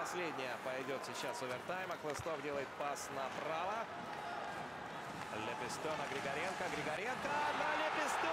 последняя пойдет сейчас овертайма. Хлыстов делает пас направо. Лепесто на Григоренко. Григоренко на Лепесто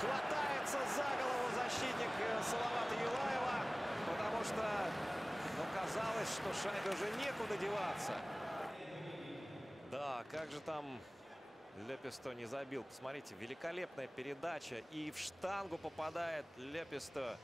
хватается за голову защитник э, Салавата Юлаева, потому что ну, казалось, что шайбе уже некуда деваться. Да, как же там Лепесто не забил. Посмотрите, великолепная передача. И в штангу попадает Лепесто.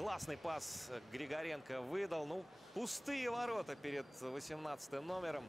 Классный пас Григоренко выдал. Ну, пустые ворота перед 18 номером.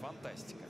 Фантастика.